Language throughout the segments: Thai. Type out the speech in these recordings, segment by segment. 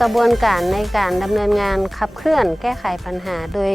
กระบวนการในการดำเนินงานขับเคลื่อนแก้ไขปัญหาโดย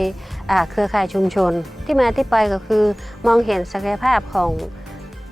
เครือข่ายชุมชน ที่มาที่ไปก็คือมองเห็นศักยภาพของ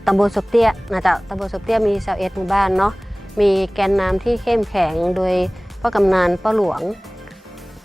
ตำบลสุเตี้ยนะจ๊ะตำบลสุเตี้ยมี21หมู่บ้านเนาะมีแกนนำที่เข้มแข็งโดยพ่อกำนันพ่อหลวง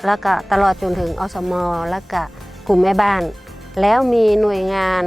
แล้วก็ตลอดจนถึงอสมแล้วก็กลุ่มแม่บ้าน แล้วมีหน่วยงาน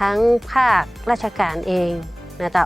ทั้งภาคราชการเองนะจ๊ะ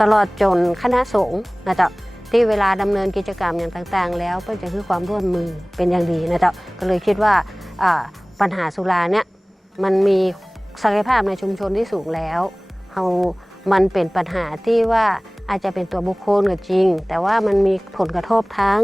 ตลอดจนคณะสงฆ์นะจ๊ะ ที่เวลาดำเนินกิจกรรมอย่างต่างๆ แล้วเพื่อจะคือความร่วมมือเป็นอย่างดีนะจ๊ะก็เลยคิดว่าปัญหาสุราเนี่ยมันมีศักยภาพในชุมชนที่สูงแล้วเรามันเป็นปัญหาที่ว่าอาจจะเป็นตัวบุคคลก็จริง แต่ว่ามันมีผลกระทบทั้ง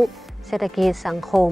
เศรษฐกิจสังคม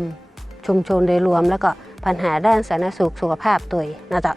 ชุมชนโดยรวม แล้วก็ปัญหาด้านสาธารณสุขสุขภาพตัวเองนะจ๊ะ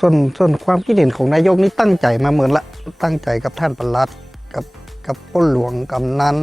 ส่วนส่วนความคิดเห็นของนายกนี่ตั้งใจมาเหมือนละตั้งใจกับท่านประลัดกับกับป้นหลวงกำนัน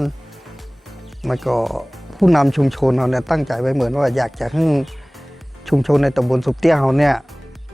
แล้วก็ผู้นำชุมชนเราเนี่ยตั้งใจไว้เหมือนว่าอยากจะให้ชุมชนในตำบลสุบเตี้ยเราเนี่ย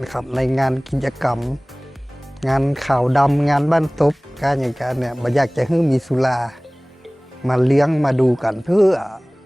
นะครับในงานกิจกรรม งานข่าวดำงานบ้านตบการอย่างการเนี่ยบ่อยากจะให้มีสุรามาเลี้ยงมาดูกันเพื่อ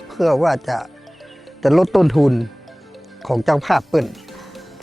เพื่อว่าจะจะลดต้นทุนของเจ้าภาพเปิ้น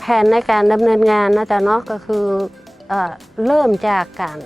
แผนในการดำเนินงานนะจ๊ะเนาะก็คือเอเริ่มจากการ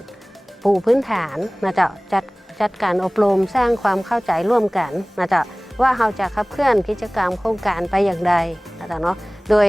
ปูพื้นฐานนะจ๊ะจัด จัดการอบรมสร้างความเข้าใจร่วมกันนะจ๊ะว่าเราจะขับเคลื่อนกิจกรรมโครงการไปอย่างไรนะจ๊ะเนาะโดย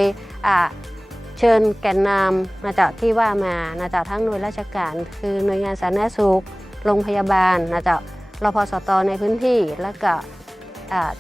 เชิญแกนนำนะจ๊ะที่ว่ามานะจ๊ะทั้งหน่วยราชการ คือหน่วยงานสาธารณสุขโรงพยาบาลนะจ๊ะรพสตในพื้นที่แล้วก็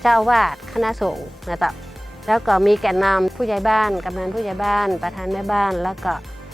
เจ้าวาดคณะสงฆ์นะจ๊ะแล้วก็มีแกนนำผู้ใหญ่บ้านกำนันผู้ใหญ่บ้าน ประธานแม่บ้าน แล้วก็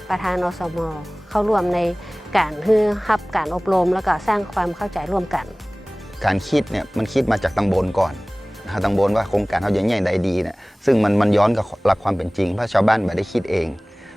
ประธานอสมเข้าร่วมใน การฮือฮับการอบรม แล้วก็สร้างความเข้าใจร่วมกัน การคิดเนี่ยมันคิดมาจากตำบลก่อนนะครับตำบลว่าโครงการเขาอย่างเงี้ยใดดีเนี่ยซึ่งมันมันย้อนกับหลักความเป็นจริงเพราะชาวบ้านไม่ได้คิดเอง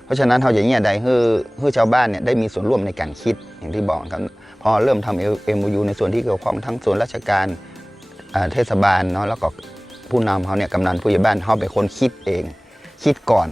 เพราะฉะนั้นเขาอย่างเงี้ยใดให้ให้ชาวบ้านเนี่ยได้มีส่วนร่วมในการคิดอย่างที่บอกครับพอเริ่มทำเอ็มยูในส่วนที่เกี่ยวข้องทั้งส่วนราชการเทศบาลเนาะแล้วก็ผู้นำเขาเนี่ยกำนันผู้ใหญ่บ้านเขาเป็นคนคิดเอง คิดก่อน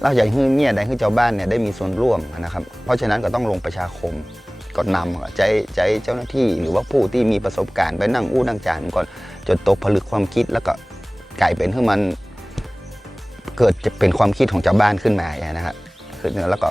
แล้วอยางให้เงี้ยใดให้ชาวบ้านเนี่ยได้มีส่วนร่วมนะครับ เพราะฉะนั้นก็ต้องลงประชาคมก็นนำใจใจเจ้าหน้าที่หรือว่าผู้ที่มีประสบการณ์ไปนั่งอู้นั่งจานก่อนจนตกผลึกความคิดแล้วก็กลายเป็นให้มันเกิดจะเป็นความคิดของชาวบ้านขึ้นมาอย่างนะครับคือแล้วก็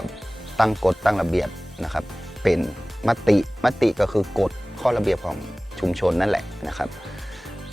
ตั้งกฎตั้งระเบียบนะครับ เป็นมติมติก็คือกฎข้อระเบียบของชุมชนนั่นแหละนะครับ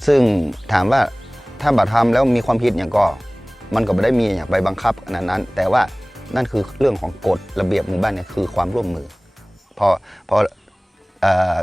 ซึ่งถามว่าถ้าบัตรทำแล้วมีความผิดอย่างก็ มันก็ไม่ได้มีอย่างไปบังคับขนาดนั้น แต่ว่านั่นคือเรื่องของกฎระเบียบหมู่บ้านเนี่ยคือความร่วมมือพอพอ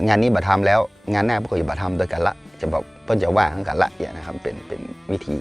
งานนี้บัตรทำแล้ว งานหน้าพวกก็จะบัตรทำโดยกันละ จะบอกเพิ่นจะว่าทั้งกันละอย่างนะครับเป็นเป็นวิธี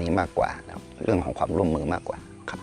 นี้มากกว่าเรื่องของความร่วมมือมากกว่าครับ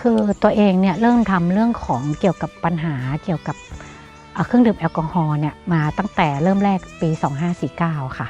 คือตัวเองเนี่ยเริ่มทำเรื่องของเกี่ยวกับปัญหาเกี่ยวกับเอ่อเครื่องดื่มแอลกอฮอล์เนี่ยมาตั้งแต่เริ่มแรกปี 2549 ค่ะ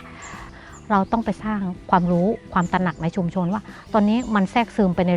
เราต้องไปสร้างความรู้ความตระหนักในชุมชนว่า ตอนนี้มันแทรกซึมไปใน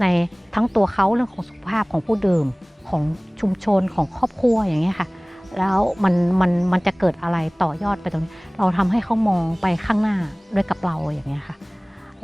ในทั้งตัวเขาเรื่องของสุขภาพของผู้ดื่มของชุมชนของครอบครัวอย่างเงี้ยค่ะ แล้วมันมันมันจะเกิดอะไรต่อยอดไปตรงนี้ เราทำให้เขามองไปข้างหน้าด้วยกับเราอย่างเงี้ยค่ะ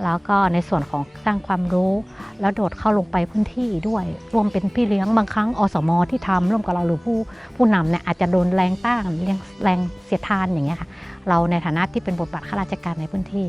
แล้วก็ในส่วนของสร้างความรู้ แล้วโดดเข้าลงไปพื้นที่ด้วยร่วมเป็นพี่เลี้ยงบางครั้งอสมอที่ทำร่วมกับเราหรือผู้ผู้นำเนี่ยอาจจะโดนแรงต้านแรงแรงเสียทานอย่างเงี้ยค่ะ เราในฐานะที่เป็นบทบาทข้าราชการในพื้นที่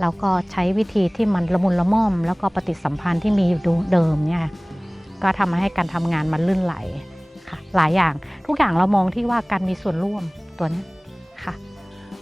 เราก็ใช้วิธีที่มันละมุนละม่อม แล้วก็ปฏิสัมพันธ์ที่มีอยู่เดิมเนี่ยก็ทำให้การทำงานมันลื่นไหลค่ะหลายอย่างทุกอย่างเรามองที่ว่าการมีส่วนร่วมตัวนี้ค่ะ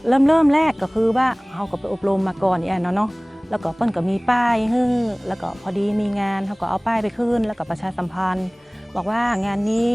เริ่มเริ่มแรกก็คือว่าเขาก็ไปอบรมมาก่อนนี่แอนเนาะเนาะแล้วก็เปิ้นก็มีป้ายฮื้อแล้วก็พอดีมีงานเขาก็เอาป้ายไปขึ้น แล้วก็ประชาสัมพันธ์ บอกว่างานนี้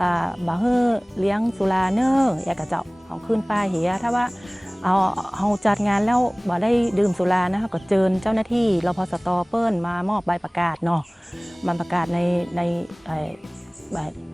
อ่าฮื้อเลี้ยงสุราเนอร์อยากกระเจ้า เอาขึ้นป้ายเหียถ้าว่าเอาเอาจัดงานแล้วบ่ได้ดื่มสุรานะเขาก็เจิญเจ้าหน้าที่รพสตเปิ้นมามอบใบประกาศเนาะมาประกาศในใน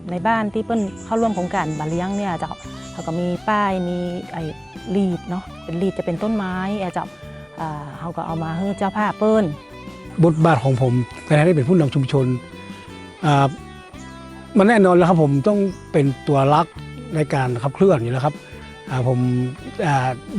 ในบ้านที่เปิ้นเข้าร่วมโครงการบ่เลี้ยงเนี่ยเจ้าเขาก็มีป้ายมีไอ้ลีดเนาะเป็นลีดจะเป็นต้นไม้อาเจ้าอ่าเขาก็เอามาให้เจ้าภาพเปิ้นบทบาทของผมในฐานะที่เป็นผู้นำชุมชนอ่ามันแน่นอนแล้วครับผมต้องเป็นตัวรักในการขับเคลื่อนอยู่แล้วครับ ผม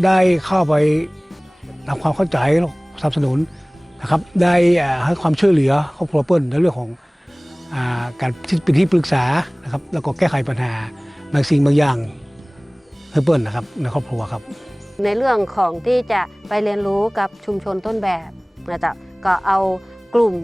ได้เข้าไปทำความเข้าใจสนับสนุนนะครับได้ให้ความช่วยเหลือครอบครัวเปิ้ลในเรื่องของอการที่เป็นที่ปรึกษานะครับแล้วก็แก้ไขปัญหาบางสิ่งบางอย่างให้เปิ้ลนะครับในครอบครัวครับ ในเรื่องของที่จะไปเรียนรู้กับชุมชนต้นแบบนะจ๊ะก็เอากลุ่ม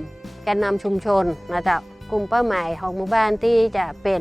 แกนนำชุมชนนะจ๊ะกลุ่มเป้าหมายของหมู่บ้านที่จะเป็น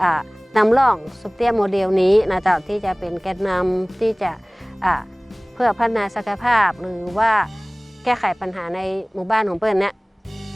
อ่า นำร่องซุปเตียโมเดลนี้นะจ๊ะที่จะเป็นแกนนำที่จะเพื่อพัฒนาศักยภาพ หรือว่าแก้ไขปัญหาในหมู่บ้านของเปิ้ลเนี่ย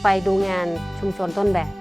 ไปดูงานชุมชนต้นแบบ